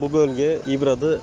Bu bölge İbra'da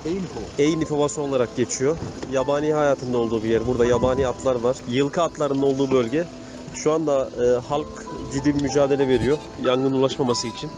Eynif Ovası olarak geçiyor. Yabani hayatının olduğu bir yer. Burada yabani atlar var. Yılkı atlarının olduğu bölge. Şu anda e, halk ciddi bir mücadele veriyor yangın ulaşmaması için.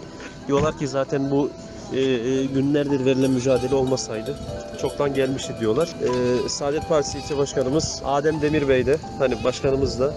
Diyorlar ki zaten bu e, e, günlerdir verilen mücadele olmasaydı çoktan gelmişti diyorlar. E, Saadet Partisi ilçe başkanımız Adem Demir Bey de hani başkanımız da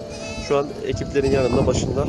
şu an ekiplerin yanında başında.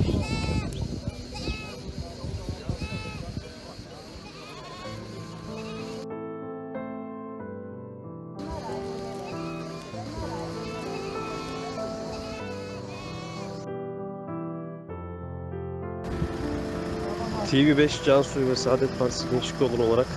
TV5 Cansu'yu ve Saadet Partisi Gençlik Yolu olarak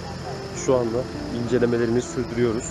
şu anda incelemelerimizi sürdürüyoruz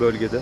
bölgede.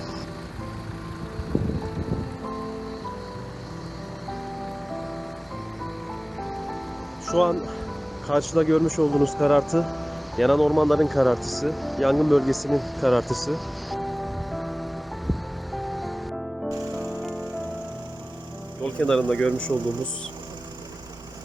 Şu an karşıda görmüş olduğunuz karartı yanan ormanların karartısı, yangın bölgesinin karartısı. Yol kenarında görmüş olduğumuz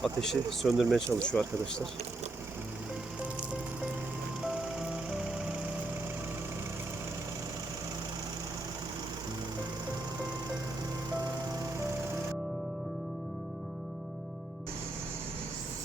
ateşi söndürmeye çalışıyor arkadaşlar.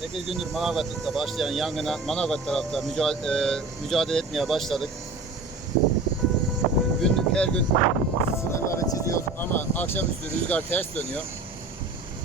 Sekiz gündür Manavgat'ta başlayan yangına Manavgat tarafta mücadele, mücadele etmeye başladık. Günlük her gün sınırları çiziyoruz ama akşamüstü rüzgar ters dönüyor.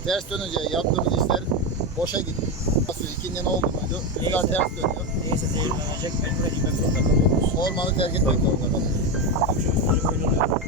Ters dönünce yaptığımız işler boşa gidiyor. Nasıl ikindi ne oldu muydu? Rüzgar ters dönüyor. Neyse zehirlenecek, mecbur gitmek zorunda kalıyoruz. Ormanı terk etmek zorunda kalıyoruz.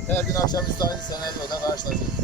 Her gün akşamüstü aynı senaryoda karşılaşıyoruz.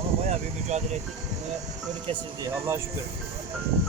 Ama bayağı bir mücadele ettik ve önü kesildi. Allah'a şükür.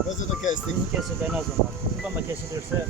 Hızını kestik. Bu kesildi en azından. Da kesilirse.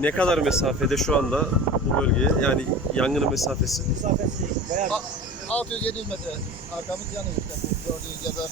Ne kadar mesafede şu anda bu bölgeye yani yangının mesafesi? Mesafesi bayağı A- 600-700 metre arkamız yanıyor işte bu gördüğünüz ya da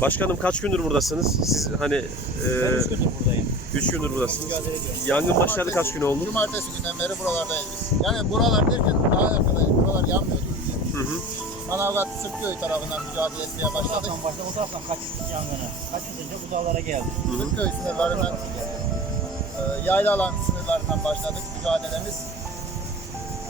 Başkanım kaç gündür buradasınız? Siz hani ben üç gündür buradayım. 3 gündür buradasınız. Yangın başladı kaç gün oldu? Cumartesi günden beri buralardayız biz. Yani buralar derken daha arkadayız. Buralar yanmıyordu. Hı hı. Manavgat Sırtköy tarafından mücadele etmeye Bu başladık. taraftan başladı, bu taraftan kaçtık yangına. Kaçınca bu dağlara geldik. Sırtköy sınırlarından e, yayla alan sınırlarından başladık mücadelemiz.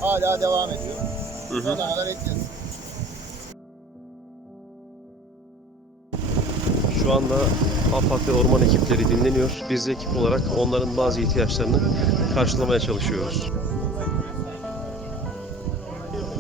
Hala devam ediyor. Hı hı. Sonuna kadar edeceğiz. Şu anda AFAD ve orman ekipleri dinleniyor. Biz de ekip olarak onların bazı ihtiyaçlarını karşılamaya çalışıyoruz.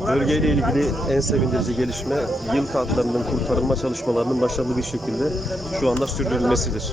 Bölgeyle ilgili en sevindirici gelişme yıl katlarının kurtarılma çalışmalarının başarılı bir şekilde şu anda sürdürülmesidir.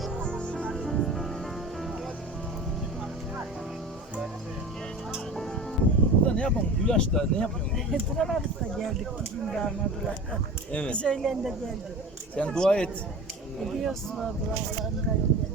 Burada ne yapalım? Bu yaşta ne yapıyorsun? Duramadık da geldik bugün damadılar. Evet. Biz öğlen de geldik. Sen dua et. Biliyorsun Allah'ın dedi.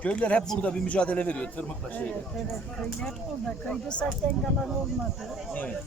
Köylüler hep burada bir mücadele veriyor tırmıkla şeyle. Evet, evet. Köy hep burada. Köyde zaten kalan olmadı. Evet.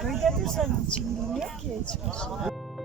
Köyde dursan için bilmiyor ki hiçbir şey.